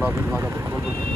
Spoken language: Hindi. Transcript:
थोड़ा बिल लगा तो